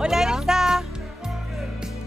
Hola, Elsa.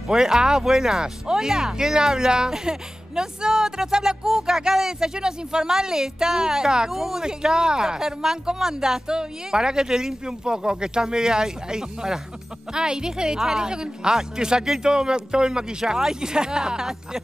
Bue- ah, buenas. Hola. ¿Y ¿Quién habla? Nosotros, habla Cuca, acá de Desayunos Informales. Está Cuca, Luz, ¿cómo estás? Germán, ¿cómo andás? ¿Todo bien? Para que te limpie un poco, que estás media ahí. ahí, pará. Ay, deje de echar Ay. eso que... Ah, te saqué todo, todo el maquillaje. Ay, gracias.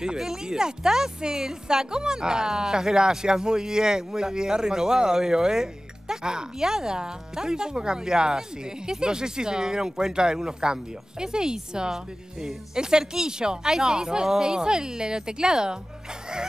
Qué linda estás, Elsa. ¿Cómo andás? muchas gracias, muy bien, muy Está, bien. está renovada, veo, ¿eh? Estás Ah. cambiada. Estoy un poco cambiada, diferente. sí. ¿Qué se No sé si se dieron cuenta de algunos cambios. ¿Qué se hizo? Sí. El cerquillo. Ay, No. se hizo, No. se hizo el, el teclado.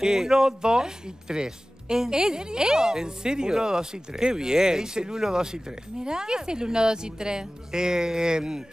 ¿Qué? Uno, dos y tres. ¿En ¿Eh? serio? ¿Eh? ¿En serio? Uno, dos y tres. Qué bien. Le hice el uno, dos y tres. Mirá. ¿Qué es el 1, 2 y 3? Eh,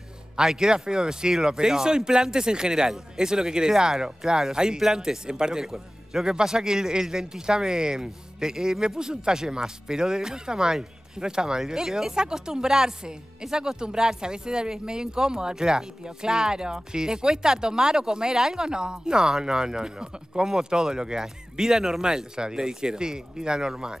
ay, queda feo decirlo, Se pero... hizo implantes en general. Eso es lo que quiere decir. Claro, claro. Hay sí. implantes en parte Lo del que- cuerpo. Lo que pasa que el, el dentista me, eh, me puso un talle más, pero de- no está mal. No está mal. Es acostumbrarse, es acostumbrarse. A veces es medio incómodo al Claro, principio, sí, claro. sí, ¿Le sí. cuesta tomar o comer algo? No. No, no, no, no. Como todo lo que hay. Vida normal, Dios. le dijeron. Sí, vida normal.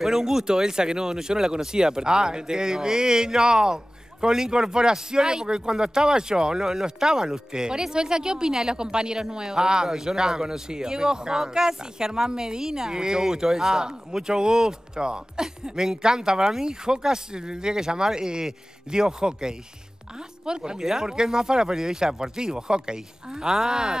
Bueno, un gusto, Elsa, que no, no- yo no la conocía ¡Ay, qué No. divino! Con incorporaciones, Ay. porque cuando estaba yo, no, no estaban ustedes. Por eso, Elsa, ¿qué opina de los compañeros nuevos? Ah, me yo no encanta. conocía. Diego. Jocas y Germán Medina. Sí. Mucho gusto, Elsa. Ah, mucho gusto. Me encanta. Para mí, Jocas se tendría que llamar eh, Diego Hockey. Ah, ¿Por Ah, qué? mirá. Porque es más para periodista deportivo, hockey. Ah,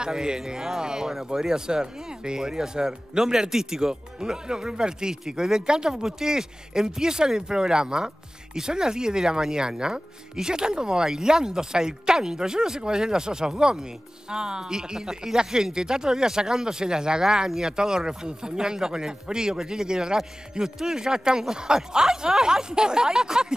está Sí, bien. sí. Ah, bueno, podría ser. Sí. Podría ser. Nombre artístico. Un nombre artístico. Y me encanta porque ustedes empiezan el programa y son las 10 de la mañana y ya están como bailando, saltando. Yo no sé cómo hacen los osos gomi. Ah. Y, y- y la gente está todavía sacándose las lagañas, todo refunfuñando con el frío que tiene que ir atrás. Y ustedes ya están... ¡Ay, ay, ay, cu-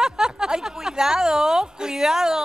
ay, cuidado, cuidado!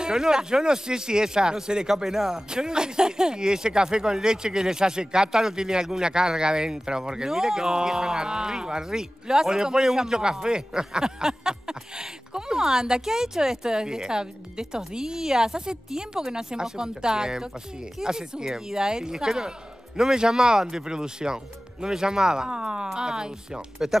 Yo no, yo no sé si esa... No se le escape nada. Yo no sé si, si ese café con leche que les hace cata no tiene alguna carga dentro, porque No. mire que No. empiezan arriba, arriba. Lo hace O le con ponen mucho mucho amor. café. ¿Cómo anda? ¿Qué ha hecho de, esto- de, Bien. esta- de estos días? Hace tiempo que no hacemos Hace mucho contacto. tiempo, ¿Qué, sí, qué hace de su tiempo. vida, Sí, Elsa? es que no, no me llamaban de producción, no me llamaban Ah, de Ay. producción. ¿Está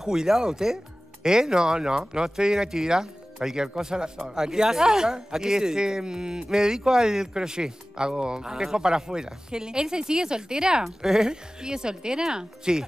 jubilado usted? ¿Eh? No, no, no estoy en actividad. Cualquier cosa la sola. ¿A ¿Qué se hace? ¿A qué se este, mm, me dedico al crochet, hago, Ah. dejo para afuera. qué lindo. ¿Elsa sigue soltera? ¿Eh? ¿Sigue soltera? Sí.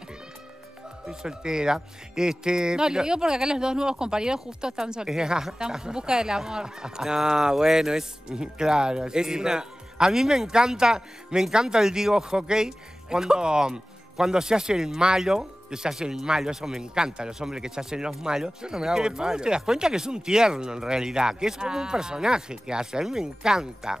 Estoy soltera. Este, No, pero- le digo porque acá los dos nuevos compañeros justo están solteros. Están en busca del amor. No, bueno, es, Claro, es sí. una. A mí me encanta, me encanta el Diego Hockey cuando, cuando se hace el malo, que se hace el malo, eso me encanta, los hombres que se hacen los malos. Yo no me hago que el después malo. te das cuenta que es un tierno en realidad, que es como un Ah. personaje que hace, a mí me encanta.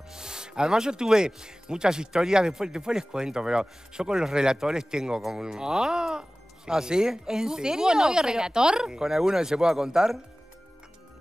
Además yo tuve muchas historias, después, después les cuento, pero yo con los relatores tengo como un... Ah, ¿Ah, sí? ¿En ¿Tuvo serio? novio Pero- relator? ¿Con alguno que se pueda contar?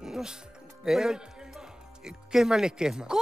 No sé, ¿Eh? bueno, Kesman es Kesman. ¿Cómo?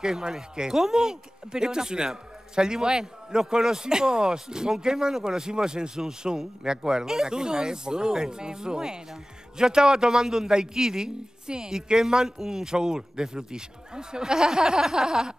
Kesman es Kesman. ¿Cómo? Pero Esto no es sé. una. Salimos, Bueno. nos conocimos, con Kesman nos conocimos en Sun Sun, me acuerdo, en aquella época. en Me Sun. muero. Yo estaba tomando un daiquiri Sí. y Kesman un yogur de frutilla.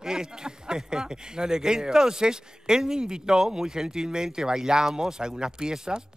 Este, No le creo. Entonces, él me invitó muy gentilmente, bailamos algunas piezas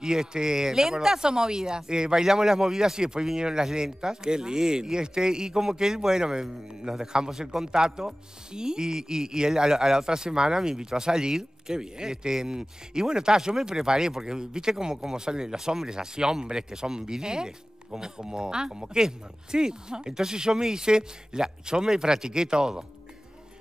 y este... ¿Lentas o movidas? eh, bailamos las movidas y después vinieron las lentas. Qué lindo. Y, este, y como que él, bueno, me- nos dejamos el contacto ¿Y? y, y- y él a la, a la otra semana me invitó a salir. Qué bien. Este, y bueno, ta, yo me preparé, porque viste cómo, cómo son los hombres así, hombres que son viriles, como, como, Ah. como Kesman. Sí. Entonces yo me hice, la- yo me practiqué todo.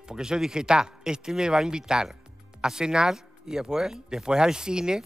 Porque yo dije, ta, este me va a invitar a cenar, ¿Y después? después al cine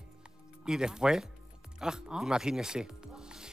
y después, Ah, Ah, imagínese.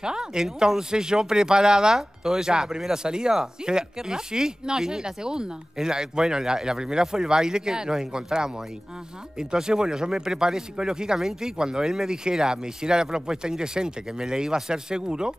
ya, Entonces yo preparada. ¿Todo eso ya, en la primera salida? Sí, cla- qué y sí, No, y- yo en la segunda. en la- bueno, la, la primera fue el baile que Claro. nos encontramos ahí. Ajá. Entonces, bueno, yo me preparé psicológicamente y cuando él me dijera, me hiciera la propuesta indecente que me le iba a hacer seguro,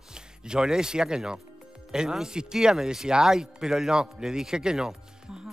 yo le decía que no. Él Ah. me insistía, me decía, ay, pero no, le dije que no.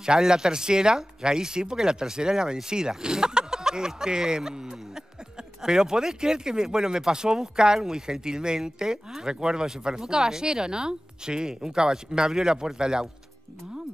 Ya en la tercera, ya ahí sí, porque la tercera es la vencida. este, mm, pero podés creer que, me, bueno, me pasó a buscar muy gentilmente, recuerdo ese perfume. Un caballero, ¿no? Sí, un caballero. Me abrió la puerta del auto.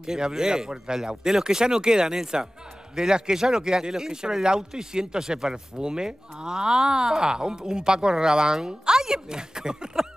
Qué me abrió bien. la puerta del auto. De los que ya no quedan, Elsa. De las que ya no quedan. De los que Entro ya no en el auto y siento ese perfume. Ah. Ah, un, un Paco Rabán. Ay,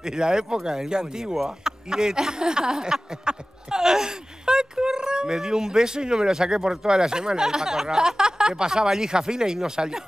de la época del Qué antigua. Y este- me dio un beso y no me lo saqué por toda la semana el Paco Rabanne. Me pasaba lija fina y no salió.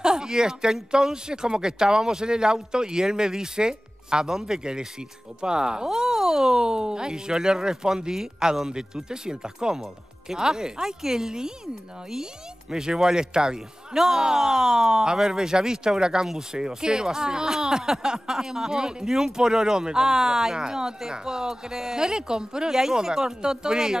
Y este, entonces como que estábamos en el auto y él me dice, ¿a dónde querés ir? Opa. ¡Oh! Y yo le respondí, a donde tú te sientas cómodo. ¿Qué Ah. ¡Ay, qué lindo! ¿Y? Me llevó al estadio. ¡No! A ver, Bellavista, Huracán Buceo, ¿Qué? cero a cero. Ah, qué embole. Ni un pororó me compró. Ay, nada, no te nada. puedo creer. No le compró. Y ahí se cortó toda la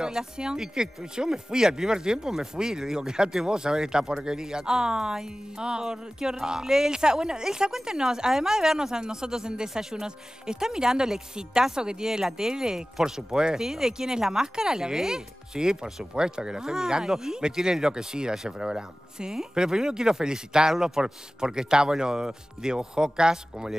relación. Y que yo me fui al primer tiempo, me fui. Le digo, quédate vos a ver esta porquería. Ay, Ah. por- qué horrible. Elsa, bueno, Elsa, cuéntenos, además de vernos a nosotros en desayunos, ¿está mirando el exitazo que tiene la tele? Por supuesto. ¿Sí? ¿De quién es la máscara? ¿La sí, ve? sí, por supuesto que lo estoy Ah, mirando. ¿y? Me tiene enloquecida ese programa. ¿Sí? Pero primero quiero felicitarlos por, porque está, bueno, Diego Jocas, como le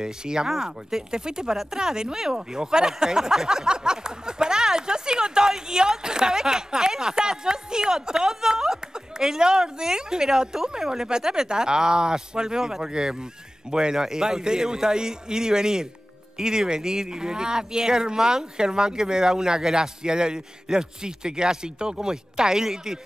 decíamos. Ah, porque- te, te fuiste para atrás de nuevo. Diego Jocas. pará, yo sigo todo el guion. ¿tú ¿Sabés qué? Elsa, yo sigo todo el orden, pero tú me volvés para atrás, pero está. Ah, sí, Volvemos sí, para- porque, mm, bueno, eh, Va A usted le gusta ir, ir y venir. ir y venir, ir y venir. Ah, bien. Germán, Germán que me da una gracia, lo- los chistes que hace y todo, cómo está. Él ti-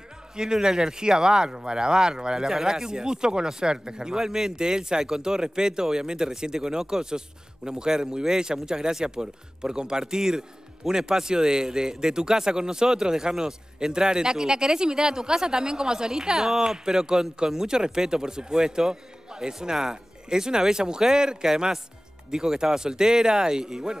tiene una energía bárbara, bárbara. La Muchas verdad que un gracias. gusto conocerte, Germán. Igualmente, Elsa, y con todo respeto, obviamente recién te conozco, sos una mujer muy bella, muchas gracias por, por compartir un espacio de, de- de tu casa con nosotros, dejarnos entrar en ¿La, tu... ¿La querés invitar a tu casa también como solita? No, pero con, con mucho respeto, por supuesto. Es una, es una bella mujer que además dijo que estaba soltera y, y bueno,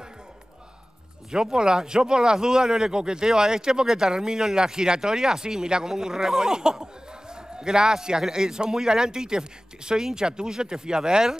Yo por, la- yo por las dudas no le coqueteo a este porque termino en la giratoria así, mira, como un remolino. Gracias, gra- eh, sos muy galante y te- te- soy hincha tuyo, te fui a ver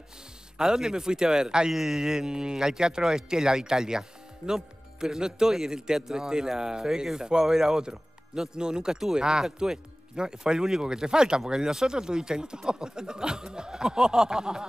¿a dónde Sí. me fuiste a ver? al, mm, al Teatro Estela de Italia. No, pero no estoy en el Teatro No, Estela. no, Se ve que Elsa. fue a ver a otro. No, no, nunca estuve, Ah. nunca actué. No, fue el único que te falta, porque nosotros tuviste en todo.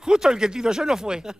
Justo el que tiro yo no fue.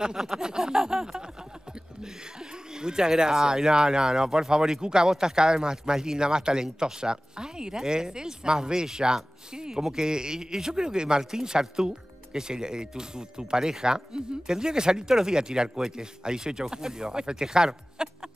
Muchas gracias. Ay, no, no, no, por favor. Y Cuca, vos estás cada vez más, más linda, más talentosa. Ay, gracias, ¿eh? Elsa. Más bella. Sí. Como que y- y yo creo que Martín Sartú, que es el, eh, tu, tu- tu pareja, tendría que salir todos los días a tirar cohetes a 18 de julio, a festejar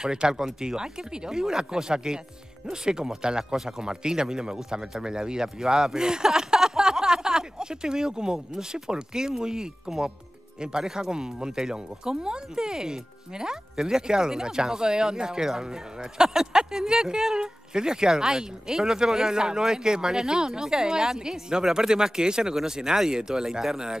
por estar contigo. Ay, qué. Te digo una cosa que no sé cómo están las cosas con Martín, a mí no me gusta meterme en la vida privada, pero yo te veo como, no sé por qué, muy como en pareja con Montelongo. ¿Con Monte? Sí. ¿Mirá? Tendrías que darle una un chance. poco de onda Tendrías que darle una chance. Tendría que verlo. Tendrías que darle una Ay, Yo no, tengo, no, no, no es que maneje... No, no, Hacia ¿cómo va a adelante? No, pero aparte más que ella no conoce a nadie de toda la Claro. interna de acá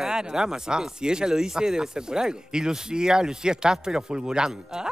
Claro. del programa, así Ah. que si ella lo dice debe ser por algo. Y Lucía, Lucía estás pero fulgurante. Ah.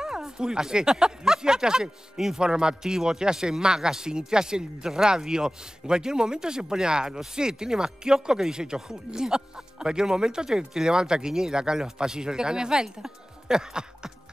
Hace- Lucía te hace informativo, te hace magazine, te hace radio. En cualquier momento se pone a, no sé, tiene más kiosco que 18 de julio. En cualquier momento te, te levanta Quiñera acá en los pasillos del Lo que me canal. falta.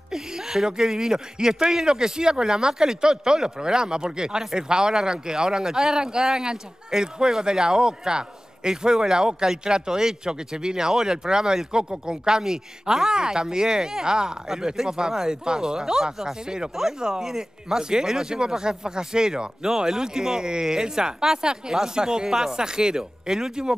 Pero qué divino. Y estoy enloquecida con la máscara y todo- todos los programas, porque Ahora sí. el- ahora arranqué, ahora enganché. Ahora arranco, ahora engancho. El juego de la oca. El juego de la oca, el trato hecho que se viene ahora, el programa del Coco con Cami, que- que Ay, también. Ah, Ah, el último pa- informada de todo, paja- ¿eh? Todo, se ve pajacero, ¿cómo es? todo. Tiene más ¿Lo qué? El último que paja- pajacero. No, el último, Eh, Elsa, Pasajero. el último Pasajero. El último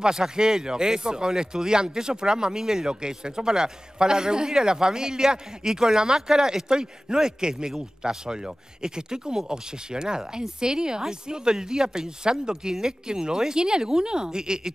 pasajero, que es Eso. con, estudiantes. Esos programas a mí me enloquecen. Son para, para reunir a la familia y con la máscara estoy. No es que me gusta solo, es que estoy como obsesionada. ¿En serio? Estoy todo el día pensando quién es, quién no es. ¿Tiene alguno? Eh, eh, eh,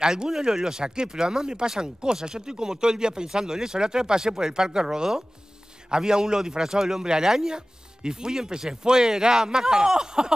algunos lo, lo saqué, pero además me pasan cosas. Yo estoy como todo el día pensando en eso. La otra vez pasé por el Parque Rodó, había uno disfrazado del hombre araña y fui y empecé, fuera, máscara,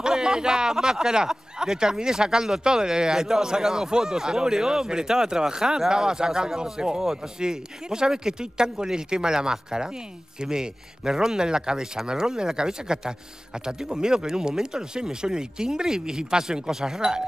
fuera, máscara. Le terminé sacando todo. Le Le estaba sacando fotos. Pobre hombre, sé. estaba trabajando. Claro. Estaba estaba sacando sacándose fotos. fotos. sí. Vos sabés que estoy tan con el tema de la máscara Sí. que me, me ronda en la cabeza, me ronda en la cabeza que hasta, hasta tengo miedo que en un momento, no sé, me suene el timbre y, y pasen cosas raras.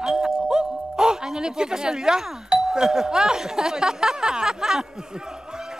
Ay, no le ¡Qué puedo creer. casualidad!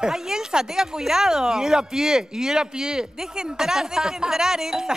Ay, Elsa, tenga cuidado. Y él a pie, y él a pie. Deje entrar, deje entrar, Elsa.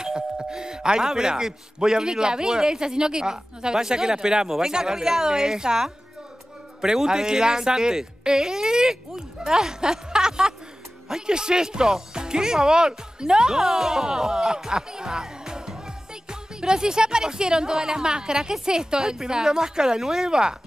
Ay, Abra. espera que voy a abrir Tiene que la abrir, puerta. Elsa, sino que Ah. no sabe Vaya que la esperamos, vaya Tenga que la cuidado. Elsa. Pregunte quién es Adelante. antes. ¡Eh! Uy, ¡Ay, qué es esto! Por favor. ¡No! Pero si ya aparecieron todas las máscaras, ¿qué es esto, Ay, pero una máscara nueva.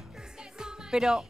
pero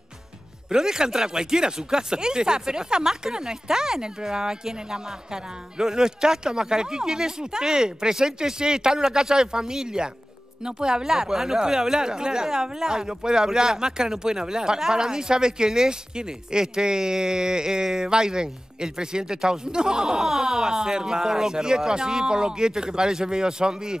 Pero deja entrar a cualquiera a su casa. Elsa, pero esa máscara no está en el programa. ¿Quién es la máscara? No, no está esta máscara. No, ¿Quién es está. usted? Preséntese, está en una casa de familia. No puede hablar. puede Ah, no puede hablar, No claro. puede hablar. Ay, no puede Porque las hablar. máscaras no pueden hablar. Pa- Para mí, ¿sabes quién es? ¿Quién es? Este, eh, Biden, el presidente de Estados Unidos. ¿Cómo va a ser, Y por lo quieto así, No. por lo quieto que parece medio zombie.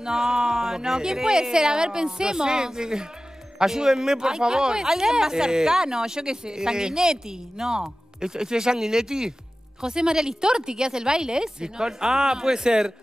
No, no ¿Quién creo. puede ser? A ver, No pensemos. sé, eh, ayúdenme, por Ay, ¿quién favor. puede Alguien más Eh, cercano, yo qué sé, eh, Sanguinetti, no. ¿Este este es Sanguinetti? José María Listorti, que hace el baile ese. ¿no? Ah, puede ser.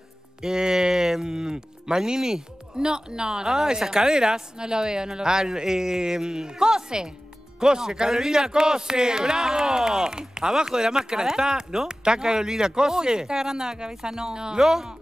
Eh, Manini. No, no, no. Ah, lo esas veo. caderas. No lo veo, no lo veo. Ah, eh, Cose. Cose, Carolina Cose. ¡Bravo! Abajo de la A máscara ver. está, ¿no? ¿Está Carolina Uy, se Cose? está agarrando la cabeza, no. No. ¿No?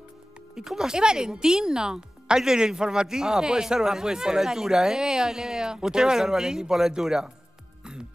¿Y cómo así? ¿Es Valentín? No. ¿Alguien del informativo? Ah, Sí. puede ser Ah, Valentín puede por ser. la Le altura, ¿eh? veo, le veo. ¿Usted Puede ser Valentín? Valentín por la altura.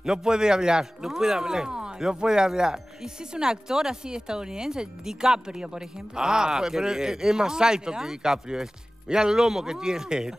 No puede hablar. No puede hablar. Ay. No puede hablar. ¿Y si es un actor así estadounidense? DiCaprio, por ejemplo. Ah, pues, qué pero bien. es, es más Ah, alto ¿será? que DiCaprio este. Mirá el lomo que tiene este.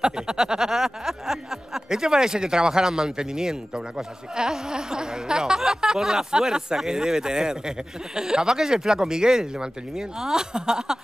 Este parece que trabajara en mantenimiento, una cosa así. Pero el lomo. Por la fuerza que debe tener. Capaz que es el flaco Miguel de mantenimiento. Ah.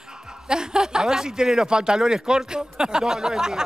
A ver si tiene los pantalones cortos. No, no es Miguel.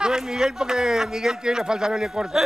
No es Miguel porque Miguel tiene los pantalones cortos.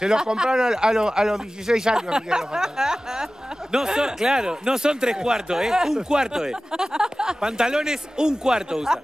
Se los compraron a, a los- a los 16 años, Miguel, los pantalones. No son, claro, no son tres cuartos, ¿eh? Un cuarto, ¿eh? Pantalones, un cuarto usa.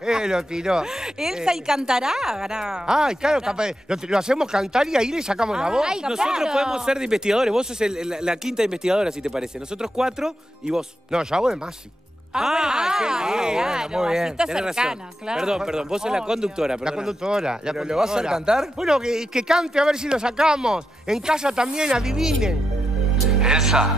Eh, lo tiró. Elsa y cantará. hará- Ay, claro, capaz, lo, lo hacemos cantar y ahí le sacamos la voz. Ay, Nosotros claro. podemos ser de investigadores. Vos sos el- la, la quinta investigadora, si te parece. Nosotros cuatro y vos. No, yo hago de Masi. Ah, qué bien. claro, Muy bien. así está Tenés cercana, razón. claro. Perdón, perdón. Vos sos la Obvio. conductora, La perdón. conductora. La ¿Pero lo vas a conductora. cantar? Bueno, que, que cante a ver si lo sacamos. En casa también, adivinen. Elsa,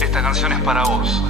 esta canción es para vos.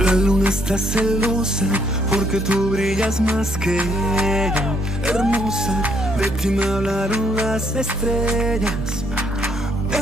La luna está celosa porque tú brillas más que ella. Hermosa, de ti me hablaron las estrellas.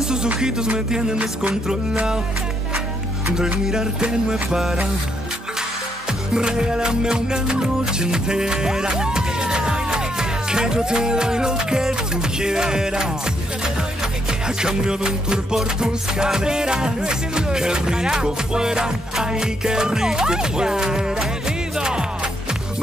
Esos ojitos me tienen descontrolado. De mirarte no he parado. Regálame una noche entera. Que yo te doy lo que tú quieras. A cambio de un tour por tus caderas. Qué rico fuera, ay, qué rico fuera.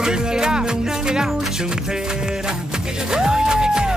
Regálame una noche entera. Que yo te doy lo que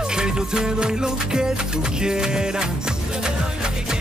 tú quieras.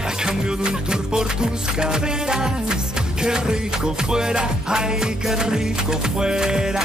A cambio de un tour por tus caderas. Qué rico fuera, ay, qué rico fuera.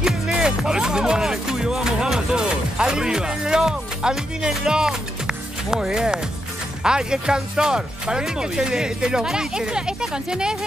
¿Quién es? Por favor. estudio, vamos, vamos todos. Adivínenlo, adivínenlo. Muy bien. Ay, es cantor. Para mí que es el de, de los esto- esta canción es de,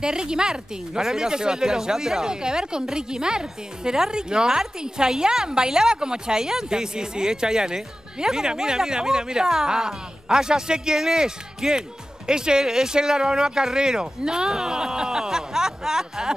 de Ricky Martin. ¿No Para mí será que es el de los? Algo buitres. que ver con Ricky Martin. ¿Será Ricky No. Martin? Chayanne, bailaba como Chayanne Sí, también, sí, sí, ¿eh? es Chayanne, ¿eh? Mirá mira, cómo mira, mira, mira, mira. boca. Ah, ya sé quién es. ¿Quién? Es el, es el Arbanoa Carrero. No, No.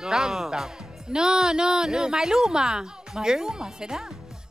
Canta. no, no, no. ¿Eh? Maluma. ¿Quién? Maluma, ¿será?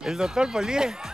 El doctor Polié.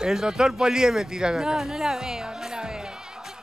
El doctor Polié me tiran acá. No, no la veo, no la veo.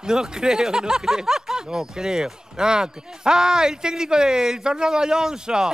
No creo, no creo. No creo. Ah, que- ah, el técnico del Tornado Alonso.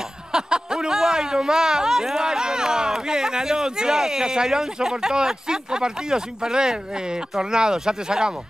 Uruguay nomás, Uruguay nomás. bien, Alonso. Gracias, Alonso, por todos cinco partidos sin perder. eh, tornado, ya te sacamos.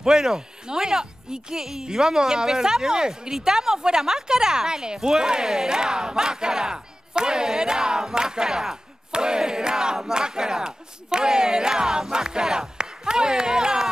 Bueno, No bueno. ¿y qué? ¿Y, Y vamos ¿y a ver empezamos? quién es. ¿Gritamos fuera máscara? Dale. ¡Fuera, máscara! ¡Fuera, máscara! ¡Fuera, máscara! ¡Fuera, máscara! ¡Fuera!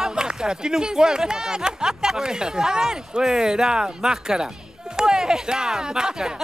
Máscara, tiene un ¿Quién cuerpo. A ver, ¡Fuera, máscara! fuera. ¡Fuera, máscara!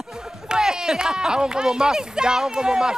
Fuera. Hago como más, ya hago como más.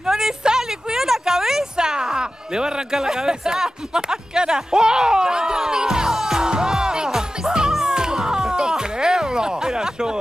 No le sale, cuida la cabeza. Le va a arrancar la cabeza. La máscara. No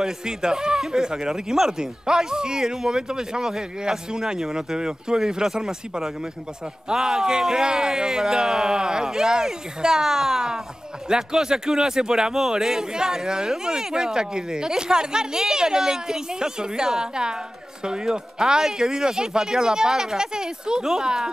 Elcita. ¿Quién pensaba que era Ricky Martin? Ay, sí, en un momento pensamos que... que- Hace un año que no te veo. Tuve que disfrazarme así para que me dejen pasar. ¡Ah, qué Claro, lindo! gracias. Esa. Las cosas que uno hace por amor, ¿eh? No me doy cuenta quién es. El jardinero, el electricista. ¿Ya se olvidó? Está. Se olvidó. Ay, que vino a surfatear la parra. las clases de zumba.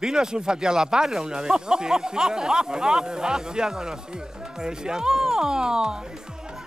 Vino a sulfatear la parra una vez, ¿no? Sí, sí, claro. Me parecía conocido. me parecía- No.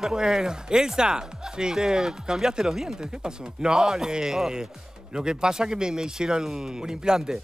Bueno, Elsa, sí. ¿Te cambiaste los dientes? ¿Qué pasó? No, le- lo que pasa es que me, me hicieron un, Un implante.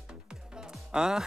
Ah,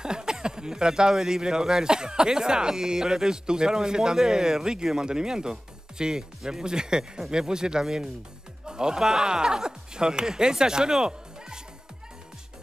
un tratado de libre comercio. Elsa. Y pero te, te me usaron el puse molde también- Ricky de mantenimiento. Sí, me puse, me puse también. opa. Elsa, yo no.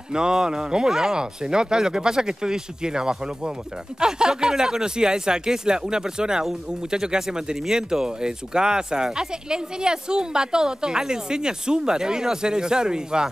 No, no, no. ¿Cómo no? Se nota. Lo que pasa es que estoy de su tiene abajo, no puedo mostrar. Yo que no la conocía, Elsa, que es la- una persona, un, un muchacho que hace mantenimiento en su casa. Hace- le enseña zumba, todo, todo. Ah, le todo. enseña zumba. Le vino a hacer el service. Va.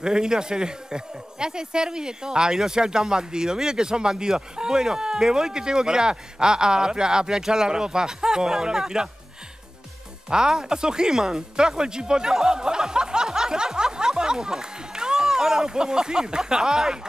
Me vino a hacer. Le hace service de todo. Ay, no sean tan bandidos. Miren que son bandidos. Bueno, me voy que tengo que ir a, a- a- A ver. a planchar la ropa. con- Mirá, ¿Ah? ¡Ah, sos He-Man! Trajo el chipote. ¡Vamos! ahora no podemos ir. Ay,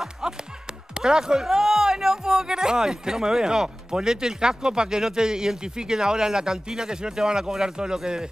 trajo el... No, no puedo creer. Ay, que no me vean. No, ponete el casco para que no te identifiquen ahora en la cantina, que si no te van a cobrar todo lo que debes.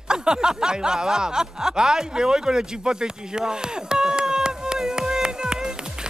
Ahí va, va. Ay, me voy con el chipote chillón. Ah, muy bueno.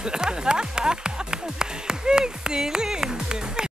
¿eh? Excelente.